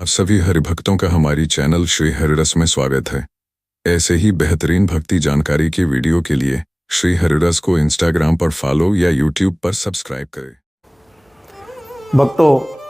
आप सभी हरिभक्तों का हमारी चैनल श्री हरिरस में स्वागत है ऐसे ही बेहतरीन भक्ति जानकारी के वीडियो के लिए श्री हरिरस को इंस्टाग्राम पर फॉलो या यूट्यूब पर सब्सक्राइब करें ભક્તો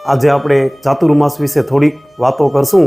આજે આપણે ચાતુર્માસ વિશે થોડીક વાતો કરશું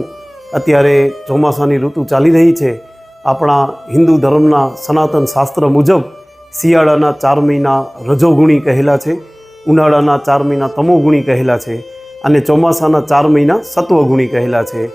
અત્યારે ચોમાસાની ઋતુ ચાલી રહી છે આપણા હિન્દુ ધર્મના સનાતન શાસ્ત્ર મુજબ શિયાળાના ચાર મહિના રજોગુણી કહેલા છે ઉનાળાના ચાર મહિના તમોગુણી કહેલા છે અને ચોમાસાના ચાર મહિના સત્વગુણી કહેલા છે.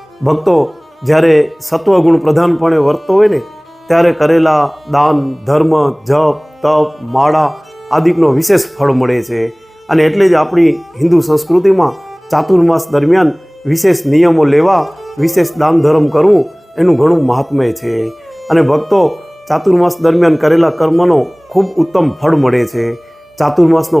ભક્તો જ્યારે સત્વગુણ પ્રધાનપણે વર્તતો હોય ને, ત્યારે કરેલા દાન, ધર્મ, જપ, તપ, માળા આદિકનો વિશેષ ફળ મળે છે. અને એટલે જ આપણી હિન્દુ સંસ્કૃતિમાં ચાતુર્માસ દરમિયાન વિશેષ નિયમો લેવા, વિશેષ દાન ધર્મ કરવું એનું ઘણું મહાત્મય છે. અને ભક્તો ચાતુર્માસ દરમિયાન કરેલા કર્મનો ખૂબ ઉત્તમ ફળ મળે છે. ચાતુર્માસનો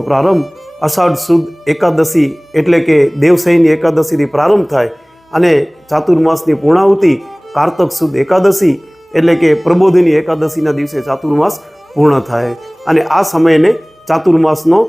પ્રારંભ અષાઢ સુદ એકાદશી એટલે કે દેવસહીની એકાદશીથી પ્રારંભ થાય અને ચાતુર્માસની પૂર્ણાહુતિ, કારતક સુદ એકાદશી એટલે કે પ્રબોધિની એકાદશીના દિવસે ચાતુર્માસ પૂર્ણ થાય અને આ સમયને ચાતુર્માસનો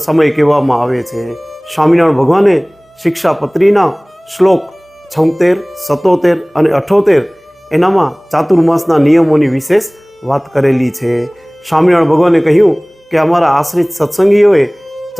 સમય કહેવામાં આવે છે. સ્વામિનારાયણ ભગવાને શિક્ષાપત્રીના શ્લોક છોતેર સત્તોતેર અને અઠોતેર એનામાં ચાતુર્માસના નિયમોની વિશેષ વાત કરેલી છે. સ્વામિનારાયણ ભગવાને કહ્યું કે અમારા આશ્રિત સત્સંગીઓએ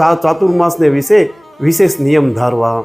ચા, ચાતુર્માસને વિશે વિશેષ નિયમ ધારવા.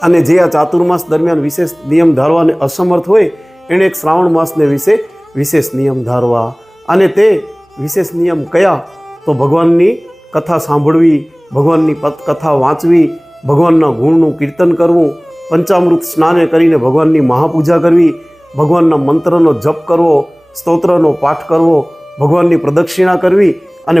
અને જે આ ચાતુર્માસ દરમિયાન વિશેષ નિયમ ધારવાને અસમર્થ હોય, એણે એક શ્રાવણ માસને વિશે વિશેષ નિયમ ધારવા. અને તે વિશેષ નિયમ કયા? તો ભગવાનની કથા સાંભળવી, ભગવાનની કથા વાંચવી, ભગવાનના ગુણનું કીર્તન કરવું, પંચામૃત સ્નાને કરીને ભગવાનની મહાપૂજા કરવી, ભગવાનના મંત્રનો જપ કરવો, સ્તોત્રનો પાઠ કરવો, ભગવાનની પ્રદક્ષિણા કરવી અને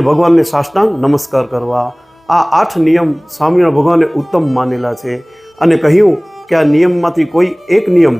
ભગવાનને સાષ્ટાંગ નમસ્કાર કરવા. આ આઠ નિયમ સ્વામિનારાયણ ભગવાને ઉત્તમ માનેલા છે અને કહ્યું કે આ નિયમમાંથી કોઈ એક નિયમ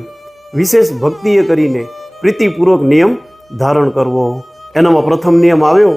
વિશેષ ભક્તિએ કરીને પ્રીતિપૂર્વક નિયમ ધારણ કરવો. એનામાં પ્રથમ નિયમ આવ્યો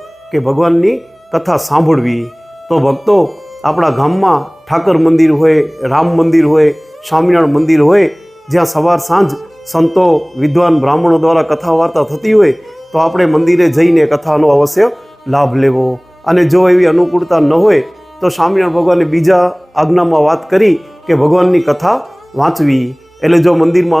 કે ભગવાનની કથા સાંભળવી. તો ભક્તો, આપણા ગામમાં ઠાકર મંદિર હોય, રામ મંદિર હોય, સ્વામિનારાયણ મંદિર હોય, જ્યાં સવાર સાંજ સંતો, વિદ્વાન બ્રાહ્મણો દ્વારા કથા વાર્તા થતી હોય, તો આપણે મંદિરે જઈને કથાનો અવશ્ય લાભ લેવો. અને જો એવી અનુકૂળતા ન હોય તો સ્વામિનારાયણ ભગવાને બીજા આજ્ઞામાં વાત કરી કે ભગવાનની કથા વાંચવી. એટલે જો મંદિરમાં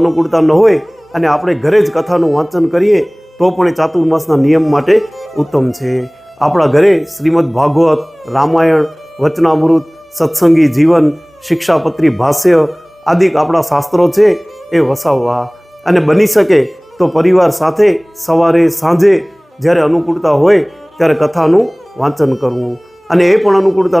અનુકૂળતા ન હોય અને આપણે ઘરે જ કથાનું વાંચન કરીએ, તો પણ એ ચાતુર્માસના નિયમ માટે ઉત્તમ છે. આપણા ઘરે શ્રીમદ ભાગવત, રામાયણ, વચનામૃત, સત્સંગી જીવન, શિક્ષાપત્રી ભાષ્ય આદિક આપણા શાસ્ત્રો છે એ વસાવવા. અને બની શકે તો પરિવાર સાથે સવારે સાંજે જ્યારે અનુકૂળતા હોય ત્યારે કથાનું વાંચન કરવું. અને એ પણ અનુકૂળતા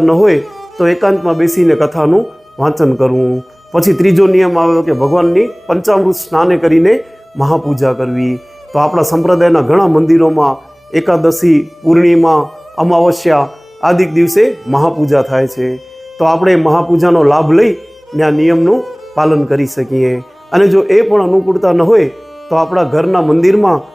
ન હોય તો એકાંતમાં બેસીને કથાનું વાંચન કરવું. પછી ત્રીજો નિયમ આવ્યો કે ભગવાનની પંચામૃત સ્નાને કરીને મહાપૂજા કરવી. તો આપણા સંપ્રદાયના ઘણા મંદિરોમાં એકાદશી, પૂર્ણિમા, અમાવસ્યા આદિક દિવસે મહાપૂજા થાય છે. તો આપણે મહાપૂજાનો લાભ લઈ ને આ નિયમનું પાલન કરી શકીએ. અને જો એ પણ અનુકૂળતા ન હોય તો આપણા ઘરના મંદિરમાં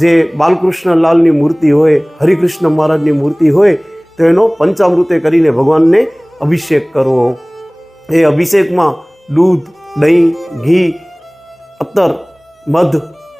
જે બાલકૃષ્ણ લાલની મૂર્તિ હોય, હરિકૃષ્ણ મહારાજની મૂર્તિ હોય તો એનો પંચામૃતે કરીને ભગવાનને અભિષેક કરવો એ અભિષેકમાં દૂધ, દહીં, ઘી અત્તર મધ,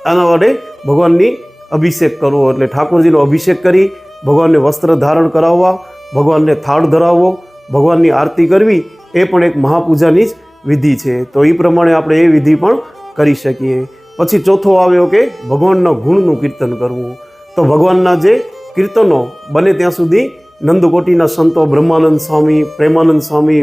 આના વડે ભગવાનની અભિષેક કરવો એટલે ઠાકોરજીનો અભિષેક કરી ભગવાનને વસ્ત્ર ધારણ કરાવવા, ભગવાનને થાળ ધરાવવો, ભગવાનની આરતી કરવી, એ પણ એક મહાપૂજાની જ વિધિ છે. તો એ પ્રમાણે આપણે એ વિધિ પણ કરી શકીએ. પછી ચોથો આવ્યો કે ભગવાનના ગુણનું કીર્તન કરવું. તો ભગવાનના જે કીર્તનો બને ત્યાં સુધી નંદકોટીના સંતો બ્રહ્માનંદ સ્વામી, પ્રેમાનંદ સ્વામી,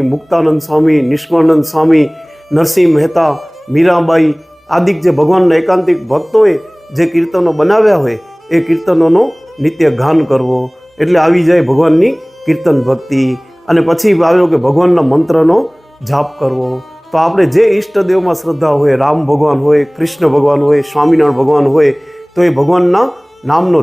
મુક્તાનંદ સ્વામી નિષ્કળાનંદ સ્વામી, નરસિંહ મહેતા, મીરાબાઈ આદિક જે ભગવાનના એકાંતિક ભક્તોએ જે કીર્તનો બનાવ્યા હોય, એ કીર્તનોનો નિત્ય ગાન કરવો. એટલે આવી જાય ભગવાનની કીર્તન ભક્તિ. અને પછી આવ્યો કે ભગવાનના મંત્રનો જાપ કરવો. તો આપણે જે ઈષ્ટદેવમાં શ્રદ્ધા હોય, રામ ભગવાન હોય, કૃષ્ણ ભગવાન હોય, સ્વામિનારાયણ ભગવાન હોય, તો એ ભગવાનના નામનો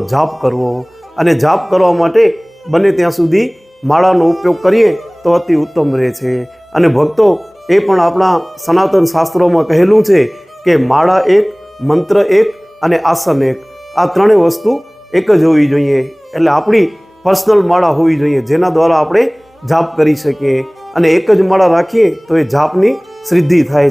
જાપ કરવો. અને જાપ કરવા માટે બને ત્યાં સુધી માળાનો ઉપયોગ કરીએ તો અતિ ઉત્તમ રહે છે. અને ભક્તો, એ પણ આપણા સનાતન શાસ્ત્રોમાં કહેલું છે કે માળા એક, મંત્ર એક અને આસન એક. આ ત્રણેય વસ્તુ એક જ હોવી જોઈએ. એટલે આપણી પર્સનલ માળા હોવી જોઈએ, જેના દ્વારા આપણે જાપ કરી શકીએ. અને એક જ માળા રાખીએ તો એ જાપની સિદ્ધિ થાય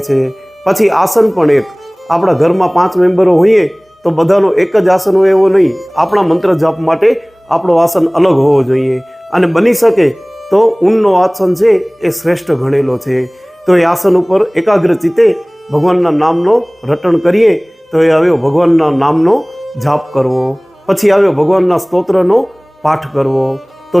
છે. પછી આસન પણ એક. આપણા ઘરમાં પાંચ મેમ્બરો હોઈએ તો બધાનો એક જ આસન હોય એવો નહીં. આપણા મંત્ર જાપ માટે આપણો આસન અલગ હોવો જોઈએ. અને બની શકે તો ઊનનો આસન છે એ શ્રેષ્ઠ ગણેલો છે. તો એ આસન ઉપર એકાગ્ર ચિત્તે ભગવાનના નામનો રટણ કરીએ, તો એ આવ્યો ભગવાનના નામનો જાપ કરવો. પછી આવ્યો ભગવાનના સ્તોત્રનો પાઠ કરવો. તો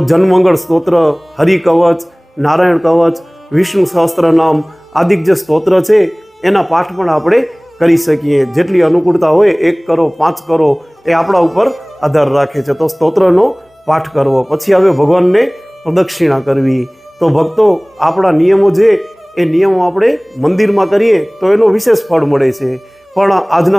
જન્મંગળ સ્તોત્ર હરિકવચ નારાયણ કવચ, વિષ્ણુ સહસ્ત્રનામ આદિક જે સ્તોત્ર છે, એના પાઠ પણ આપણે કરી શકીએ. જેટલી અનુકૂળતા હોય, એક કરો, પાંચ કરો એ આપણા ઉપર આધાર રાખે છે. તો સ્તોત્રનો પાઠ કરવો. પછી હવે ભગવાનને પ્રદક્ષિણા કરવી. તો ભક્તો, આપણા નિયમો જે, એ નિયમો આપણે મંદિરમાં કરીએ તો એનો વિશેષ ફળ મળે છે. પણ આજના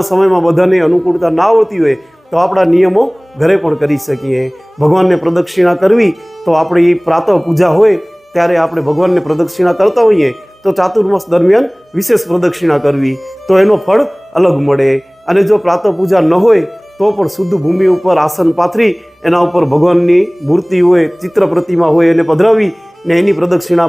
સમયમાં બધાને અનુકૂળતા ના હોતી હોય તો આપણા નિયમો ઘરે પણ કરી શકીએ. ભગવાનને પ્રદક્ષિણા કરવી તો આપણી પ્રાતઃ પૂજા હોય ત્યારે આપણે ભગવાનને પ્રદક્ષિણા કરતા હોઈએ તો ચાતુર્માસ દરમિયાન વિશેષ પ્રદક્ષિણા કરવી. તો એનો ફળ અલગ મળે. અને જો પ્રાતઃ પૂજા ન હોય તો પણ શુદ્ધ ભૂમિ ઉપર આસન પાથરી, એના ઉપર ભગવાનની મૂર્તિ હોય, ચિત્ર પ્રતિમા હોય એને પધરાવી ને એની પ્રદક્ષિણા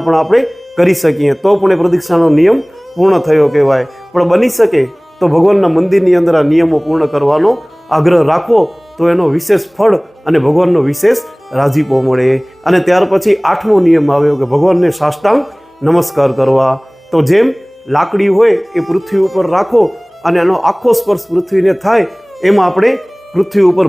પણ આપણે કરી શકીએ. તો પણ એ પ્રદક્ષિણાનો નિયમ પૂર્ણ થયો કહેવાય. પણ બની શકે તો ભગવાનના મંદિરની અંદર આ નિયમો પૂર્ણ કરવાનો આગ્રહ રાખવો તો એનો વિશેષ ફળ અને ભગવાનનો વિશેષ રાજીપો મળે. અને ત્યાર પછી આઠમો નિયમ આવ્યો કે ભગવાનને સાષ્ટાંગ નમસ્કાર કરવા. તો જેમ લાકડી હોય એ પૃથ્વી ઉપર રાખો અને એનો આખો સ્પર્શ પૃથ્વીને થાય એમાં આપણે પૃથ્વી ઉપર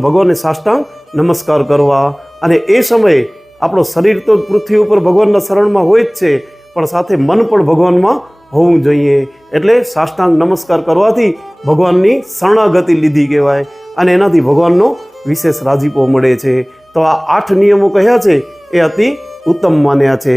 ભગવાનને સાષ્ટાંગ નમસ્કાર કરવા. અને એ સમયે આપણો શરીર તો પૃથ્વી ઉપર ભગવાનના શરણમાં હોય જ છે, પણ સાથે મન પણ ભગવાનમાં હોવું જોઈએ. એટલે સાષ્ટાંગ નમસ્કાર કરવાથી ભગવાનની શરણાગતિ લીધી કહેવાય અને એનાથી ભગવાનનો વિશેષ રાજીપો મળે છે. તો આ આઠ નિયમો કહ્યા છે, એ અતિ ઉત્તમ માન્યા છે.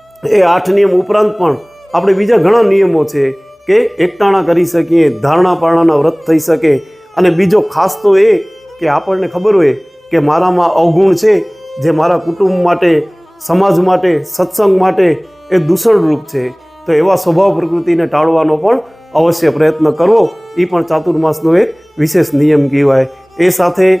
એ આઠ નિયમ ઉપરાંત પણ આપણે બીજા ઘણા નિયમો છે કે એકટાણા કરી શકીએ, ધારણા પારણાના વ્રત થઈ શકે અને બીજો ખાસ તો એ કે આપણને ખબર હોય કે મારામાં અવગુણ છે જે મારા કુટુંબ માટે, સમાજ માટે, સત્સંગ માટે એ દૂષણરૂપ છે. તો એવા સ્વભાવ પ્રકૃતિને ટાળવાનો પણ અવશ્ય પ્રયત્ન કરવો. એ પણ ચાતુર્માસનો એક વિશેષ નિયમ કહેવાય. એ સાથે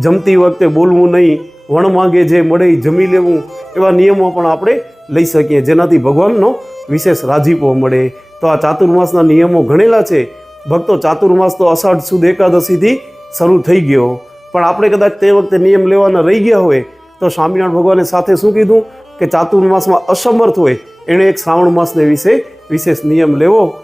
જમતી વખતે બોલવું નહીં, વણ માગે જે મળે જમી લેવું, એવા નિયમો પણ આપણે લઈ શકીએ. જેનાથી ભગવાનનો વિશેષ રાજીપો મળે. તો આ ચાતુર્માસના નિયમો ગણેલા છે. ભક્તો ચાતુર્માસ તો અષાઢ સુદ એકાદશીથી શરૂ થઈ ગયો. પણ આપણે કદાચ તે વખતે નિયમ લેવાના રહી ગયા હોય, તો સ્વામિનારાયણ ભગવાને સાથે શું કીધું? કે ચાતુર્માસમાં અસમર્થ હોય, એણે એક શ્રાવણ માસને વિશે વિશેષ નિયમ લેવો.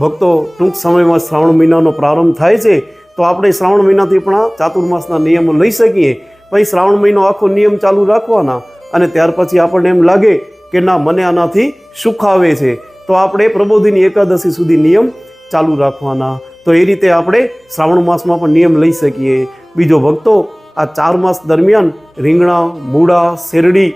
ભક્તો ટૂંક સમયમાં શ્રાવણ મહિનાનો પ્રારંભ થાય છે, તો આપણે શ્રાવણ મહિનાથી પણ ચાતુર્માસના નિયમો લઈ શકીએ. પછી શ્રાવણ મહિનો આખો નિયમ ચાલુ રાખવાના, અને ત્યાર પછી આપણને એમ લાગે કે ના, મને આનાથી સુખ આવે છે. તો આપણે પ્રબોધિની એકાદશી સુધી નિયમ ચાલુ રાખવાના. તો એ રીતે આપણે શ્રાવણ માસમાં પણ નિયમ લઈ શકીએ. બીજો ભક્તો આ ચાર માસ દરમિયાન રીંગણા, મૂળા, શેરડી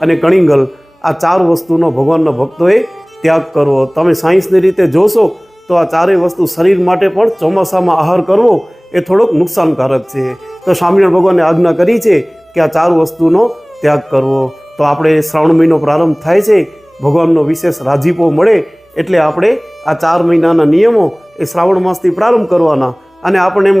અને કણિંગલ આ ચાર વસ્તુનો ભગવાનના ભક્તોએ ત્યાગ કરવો. તમે સાયન્સની રીતે જોશો તો આ ચારેય વસ્તુ શરીર માટે પણ ચોમાસામાં આહાર કરવો એ થોડોક નુકસાનકારક છે. તો સ્વામિનારાયણ ભગવાને આજ્ઞા કરી છે કે આ ચાર વસ્તુનો ત્યાગ કરવો. તો આપણે શ્રાવણ મહિનો પ્રારંભ થાય છે. ભગવાનનો વિશેષ રાજીપો મળે એટલે આપણે આ ચાર મહિનાના નિયમો એ શ્રાવણ માસથી પ્રારંભ કરવાના. અને આપણને એમ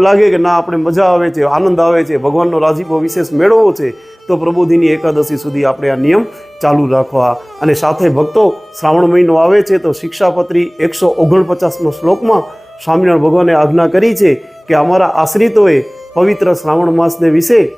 લાગે કે ના, આપણે મજા આવે છે, આનંદ આવે છે, ભગવાનનો રાજીપો વિશેષ મેળવવો છે, તો પ્રબોધિની એકાદશી સુધી આપણે આ નિયમ ચાલુ રાખવા. અને સાથે ભક્તો, શ્રાવણ મહિનો આવે છે તો શિક્ષાપત્રી એકસો ઓગણપચાસનો શ્લોકમાં સ્વામિનારાયણ ભગવાને આજ્ઞા કરી છે કે અમારા આશ્રિતોએ પવિત્ર શ્રાવણ માસને વિશે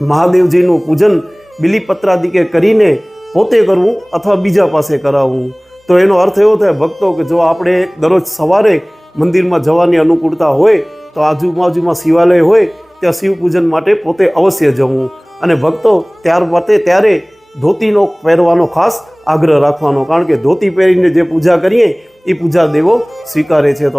મહાદેવજીનું પૂજન બિલીપત્રાદિકે કરીને પોતે કરવું અથવા બીજા પાસે કરાવવું. તો એનો અર્થ એવો થાય, ભક્તો, કે જો આપણે દરરોજ સવારે મંદિરમાં જવાની અનુકૂળતા હોય, તો આજુબાજુમાં શિવાલય હોય, ત્યાં શિવ પૂજન માટે પોતે અવશ્ય જવું. અને ભક્તો, ત્યાર માટે ત્યારે ધોતીનો પહેરવાનો ખાસ આગ્રહ રાખવાનો, કારણ કે ધોતી પહેરીને જે પૂજા કરીએ, એ પૂજા દેવો સ્વીકારે છે. તો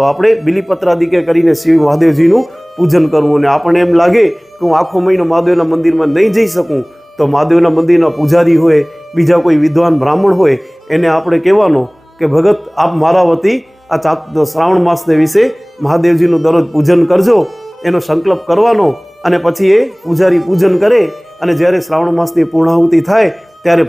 આપણે બિલીપત્રાદિકે કરીને શિવ મહાદેવજીનું પૂજન કરવું. અને આપણને એમ લાગે કે હું આખો મહિનો મહાદેવના મંદિરમાં નહીં જઈ શકું, તો મહાદેવના મંદિરના પૂજારી હોય બીજા કોઈ વિદ્વાન બ્રાહ્મણ હોય, એને આપણે કહેવાનો કે ભગત, આપ મારા વતી આ ચાત, શ્રાવણ માસને વિશે મહાદેવજીનું દરરોજ પૂજન કરજો, એનો સંકલ્પ કરવાનો અને પછી એ પૂજારી પૂજન કરે અને જ્યારે શ્રાવણ માસની પૂર્ણાહુતિ થાય ત્યારે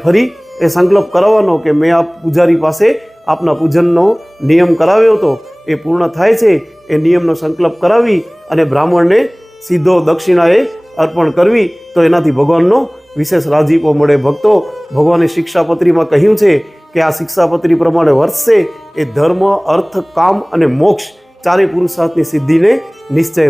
ફરી એ સંકલ્પ કરાવવાનો કે મેં આ પૂજારી પાસે આપના પૂજનનો નિયમ કરાવ્યો હતો. એ પૂર્ણ થાય છે, એ નિયમનો સંકલ્પ કરાવી અને બ્રાહ્મણને સીધો દક્ષિણાએ અર્પણ કરવી તો એનાથી ભગવાનનો વિશેષ રાજીપો મળે. ભક્તો ભગવાને શિક્ષાપત્રીમાં કહ્યું છે કે આ શિક્ષાપત્રી પ્રમાણે વર્ષે એ ધર્મ, અર્થ, કામ અને મોક્ષ ચારે પુરુષાર્થની સિદ્ધિને નિશ્ચય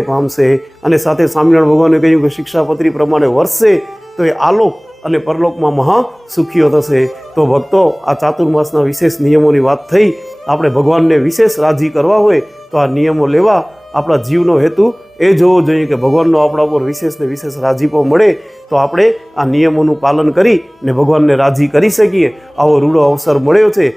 પામશે. અને સાથે સ્વામિનારાયણ ભગવાને કહ્યું કે શિક્ષાપત્રી પ્રમાણે વર્ષે તો એ આલોક અને પરલોકમાં મહા સુખીઓ થશે. તો ભક્તો, આ ચાતુર્માસના વિશેષ નિયમોની વાત થઈ. આપણે ભગવાનને વિશેષ રાજી કરવા હોય તો આ નિયમો લેવા આપણા જીવનો હેતુ એ જોવો જોઈએ કે ભગવાનનો આપણા ઉપર વિશેષ ને વિશેષ રાજીપો મળે તો આપણે આ નિયમોનું પાલન કરી ને ભગવાનને રાજી કરી શકીએ. આવો રૂડો અવસર મળ્યો છે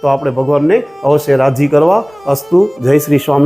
તો આપણે ભગવાનને અવશ્ય રાજી કરવા અસ્તુ જય શ્રી સ્વામી.